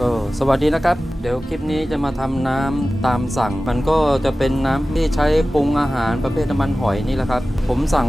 ก็สวัสดีนะครับ เดี๋ยวคลิปนี้จะมาทำน้ำตามสั่ง มันก็จะเป็นน้ำที่ใช้ปรุงอาหารประเภทน้ำมันหอยนี่แหละครับ ผมสั่ง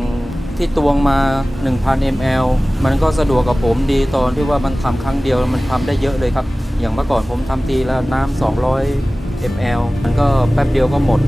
ที่ตวงมา 1,000 ml มันก็สะดวกกับผมดีตอนที่ว่ามันทำครั้งเดียวมันทำได้เยอะเลยครับ อย่างเมื่อก่อนผมทำทีละน้ำ200 ml มันก็แป๊บเดียวก็หมด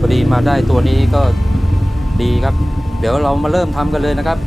พอดีมาได้ตัวนี้ก็ดีครับ เดี๋ยวเรามาเริ่มทำกันเลยนะครับ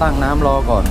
ตั้งน้ำรอก่อน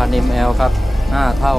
1,000 ml ครับ 5 เท่า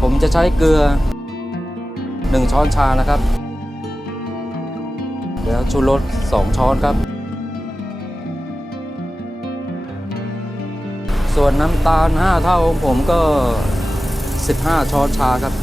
ผมจะใช้เกลือ 1 ช้อนชานะครับเดี๋ยวชูรส 2 ช้อนครับ ส่วนน้ำตาล 5 เท่าของผมก็ 15 ช้อนชาครับ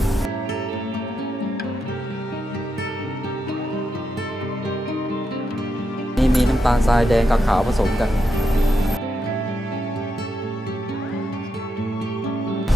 นี่มีน้ำตาลทรายแดงกับขาวผสมกัน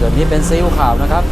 ส่วนนี้เป็นซีอิ๊วขาวนะครับ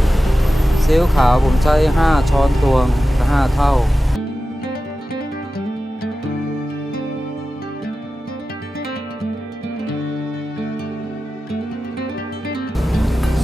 ซีอิ๊วขาวผมใช้ 5 ช้อนตวงกับ5เท่า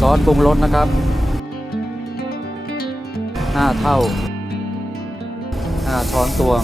ซอสปรุงรสนะครับ 5 เท่า 5 ช้อนตวง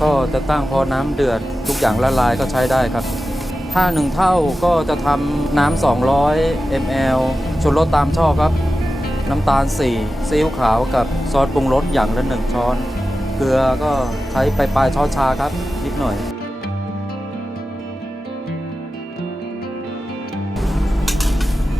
ก็จะตั้งพอน้ำเดือดทุกอย่างละลายก็ใช้ได้ครับ ถ้า 1 เท่าก็จะทำน้ำ 200 ml ชูรสตามชอบครับ น้ำตาล 4 ซีอิ๊วขาวกับซอสปรุงรสอย่างละ 1 ช้อน เกลือก็ใช้ไปปลายช้อนชาครับ นิดหน่อย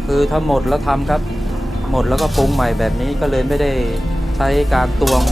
คือถ้าหมดแล้วทำครับ หมดแล้วก็ปรุงใหม่แบบนี้ก็เลยไม่ได้ใช้การตวง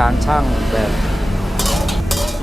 การชั่งแบบ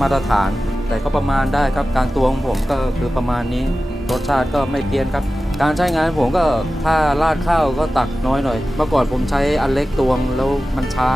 มาตรฐาน แต่ก็ประมาณได้ครับการตวงผมก็คือประมาณนี้รสชาติก็ไม่เพี้ยนครับ การใช้งานผมก็ถ้าราดข้าวก็ตักน้อยหน่อย เมื่อก่อนผมใช้อันเล็กตวงแล้วมันช้า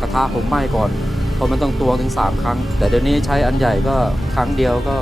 กระทะผมไหม้ก่อนเพราะมันต้องตวงถึง 3 ครั้ง แต่เดี๋ยวนี้ใช้อันใหญ่ก็ครั้งเดียวก็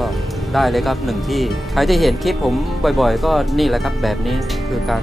ได้เลยครับหนึ่งที่ใครที่เห็นคลิปผมบ่อยๆ ก็นี่แหละครับแบบนี้คือการ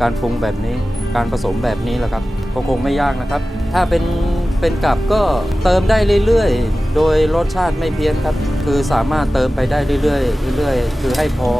การปรุงแบบนี้ การผสมแบบนี้แหละครับก็คงไม่ยากนะครับ ถ้าเป็น เป็นกับก็เติมได้เรื่อยๆ โดยรสชาติไม่เพี้ยนครับ คือสามารถเติมไปได้เรื่อยๆเรื่อยๆ คือให้พอ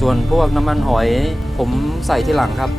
ส่วนพวกน้ำมันหอย ผมใส่ที่หลังครับ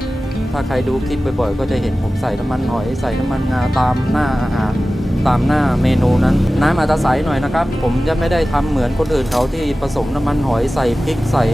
ถ้าใครดูคลิปบ่อยๆ ก็จะเห็นผมใส่น้ำมันหอย ใส่น้ำมันงาตามหน้าอาหารตามหน้าเมนูนั้น น้ำอาจจะใสหน่อยนะครับ ผมจะไม่ได้ทำเหมือนคนอื่นเขาที่ผสมน้ำมันหอยใส่พริกใส่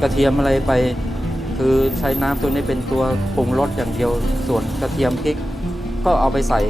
กระเทียมอะไรไป คือใช้น้ำตัวนี้เป็นตัวปรุงรสอย่างเดียว ส่วนกระเทียมพริกก็เอาไปใส่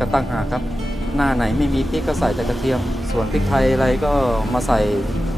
กันตั้งหากครับ หน้าไหนไม่มีพริกก็ใส่แต่กระเทียม ส่วนพริกไทยอะไรก็มาใส่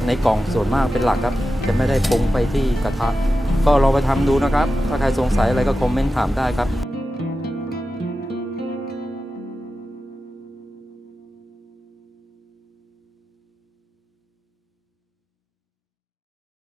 ในกล่องส่วนมากเป็นหลักครับ จะไม่ได้ปรุงไปที่กระทะ ก็ลองไปทำดูนะครับ ถ้าใครสงสัยอะไรก็คอมเมนต์ถามได้ครับ